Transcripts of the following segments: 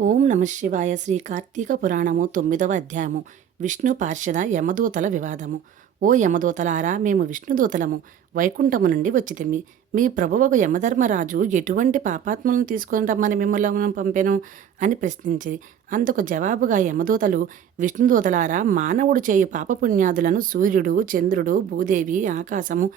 ఓం నమ శివాయ శ్రీ కార్తీక పురాణము తొమ్మిదవ అధ్యాయము. విష్ణు పార్షద యమదూతల వివాదము. ఓ యమదూతలారా మేము విష్ణుదూతలము వైకుంఠము నుండి వచ్చితిమి మీ ప్రభువకు యమధర్మరాజు ఎటువంటి పాపాత్మలను తీసుకొని రమ్మని మిమ్మల్ని పంపెను? అని ప్రశ్నించి అందుకు జవాబుగా యమదూతలు విష్ణుదూతలారా మానవుడు చేయు పాపపుణ్యాదులను సూర్యుడు చంద్రుడు భూదేవి ఆకాశము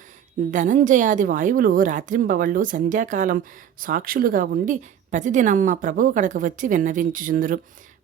ధనంజయాది వాయువులు రాత్రింబవళ్ళు సంధ్యాకాలం సాక్షులుగా ఉండి ప్రతిదినం మా ప్రభువు కడకు వచ్చి విన్నవించుచుందురు.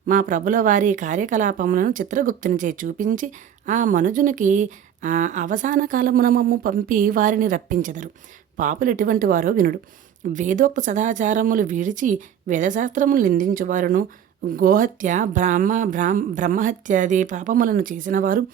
మా ప్రభుల వారి కార్యకలాపములను చిత్రగుప్తునిచే చూపించి ఆ మనుజునికి ఆ అవసాన కాలమునమము పంపి వారిని రప్పించెదరు. పాపులు ఎటువంటి వారో వినుడు. వేదోక్త సదాచారములు విడిచి వేదశాస్త్రములు నిందించువారును. గోహత్య బ్రాహ్మ బ్రాహ్మ బ్రహ్మహత్యాది పాపములను చేసినవారు.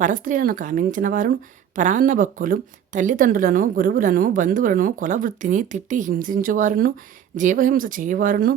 పరస్త్రీలను కామించిన వారును పరాన్న భక్కులు తల్లిదండ్రులను గురువులను బంధువులను కులవృత్తిని తిట్టి హింసించువారును జీవహింస చేయువారును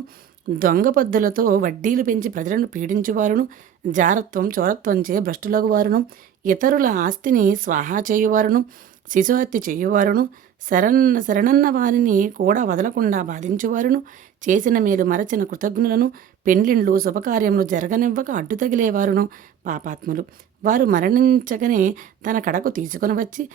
దొంగ పద్ధులతో వడ్డీలు పెంచి ప్రజలను పీడించువారును జారత్వం చోరత్వంచే భ్రష్టులకు వారును ఇతరుల ఆస్తిని స్వాహా చేయువారును శిశుహత్య చేయువారును శరణ్ శరణన్న వారిని కూడా వదలకుండా బాధించువారును చేసిన మేలు మరచిన కృతజ్ఞులను పెండ్లిండ్లు శుభకార్యములు జరగనివ్వక అడ్డు తగిలేవారును పాపాత్ములు. వారు మరణించగానే తన కడకు తీసుకుని వచ్చి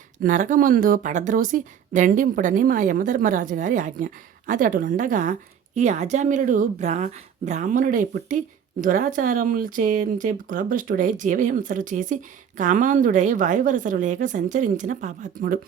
నరకమందు పడద్రోసి దండింపుడని మా యమధర్మరాజు గారి ఆజ్ఞ. అది అటులుండగా ఈ ఆజామిలుడు బ్రా బ్రాహ్మణుడై పుట్టి దురాచారములు చేయించే కులభ్రష్టుడై జీవహింసలు చేసి కామాంధుడై వాయువరసలు లేక సంచరించిన పాపాత్ముడు.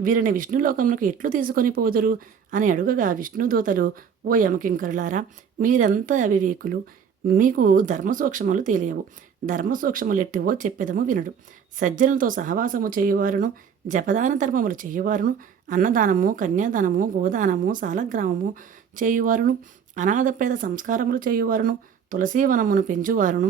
వీరిని విష్ణులోకములకు ఎట్లు తీసుకొని పోదురు? అని అడుగగా విష్ణుదూతలు ఓ యమకింకరులారా మీరంతా అవివేకులు. మీకు ధర్మసూక్ష్మలు తెలియవు. ధర్మసూక్ష్మలు ఎట్టివో చెప్పేదము వినడు. సజ్జనులతో సహవాసము చేయువారును జపదాన ధర్మములు చేయువారును అన్నదానము కన్యాదానము గోదానము సాలగ్రామము చేయువారును అనాథపేద సంస్కారములు చేయువారును తులసీవనమును పెంచువారును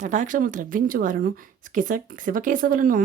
తటాక్షము త్రవ్వించువారును కిస శివకేశవులను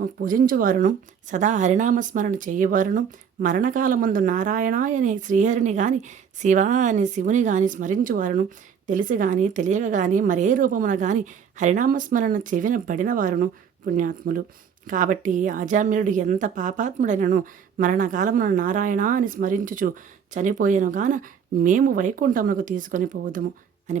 పూజించువారును సదా హరినామస్మరణ చేయువారును మరణకాలమందు నారాయణ అనే శ్రీహరిని గాని శివ అని శివుని గాని స్మరించువారును. తెలిసి గాని తెలియక గాని మరే రూపమున గాని హరినామస్మరణ చెవిన పడిన వారును పుణ్యాత్ములు. కాబట్టి ఆజామ్యుడు ఎంత పాపాత్ముడైనను మరణకాలమున నారాయణ అని స్మరించుచు చనిపోయేను గాన మేము వైకుంఠమునకు తీసుకొని పోవదము. అని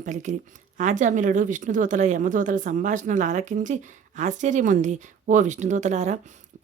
పలికిరి. ఆజామిలుడు విష్ణుదూతల యమదూతల సంభాషణలు ఆలకించి ఆశ్చర్యముంది. ఓ విష్ణుదూతలారా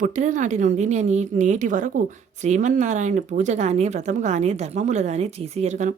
పుట్టిన నాటి నుండి నేను నేటి వరకు శ్రీమన్నారాయణ పూజ కానీ వ్రతము కానీ ధర్మములు కానీ చేసి ఎరుగను.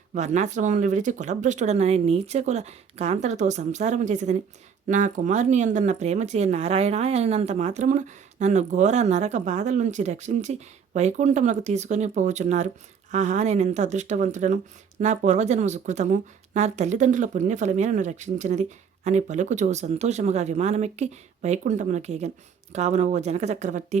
వర్ణాశ్రమంలో విడిచి కులభ్రష్టుడనని నీచ కుల కాంతలతో సంసారం చేసేదని. నా కుమారుని అందున్న ప్రేమ చే నారాయణ అనినంత మాత్రమున నన్ను ఘోర నరక బాధల నుంచి రక్షించి వైకుంఠములకు తీసుకొని పోవచున్నారు ఆహా నేను ఎంత అదృష్టవంతుడను? నా పూర్వజన్మ సుకృతము. నా తల్లిదండ్రుల పుణ్యఫలమే నన్ను రక్షించినది అని పలుకుచూ సంతోషముగా విమానమెక్కి వైకుంఠమునకేగాను. కావున ఓ జనక చక్రవర్తి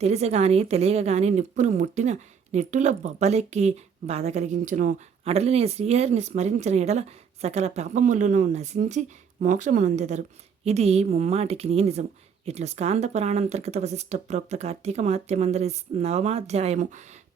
తెలిసగాని తెలియగాని నిప్పును ముట్టిన నెట్టుల బొబ్బలెక్కి బాధ కలిగించును. అడలిని శ్రీహరిని స్మరించిన ఎడల సకల పాపములను నశించి మోక్షమునందెదరు. ఇది ముమ్మాటికి నిజం. ఇట్లు స్కాంద పురాణంతర్గత వశిష్ట ప్రోక్త కార్తీక మహత్యమందరి నవమాధ్యాయము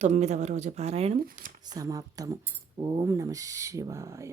తొమ్మిదవ రోజు పారాయణము సమాప్తము. ఓం నమ శివాయ.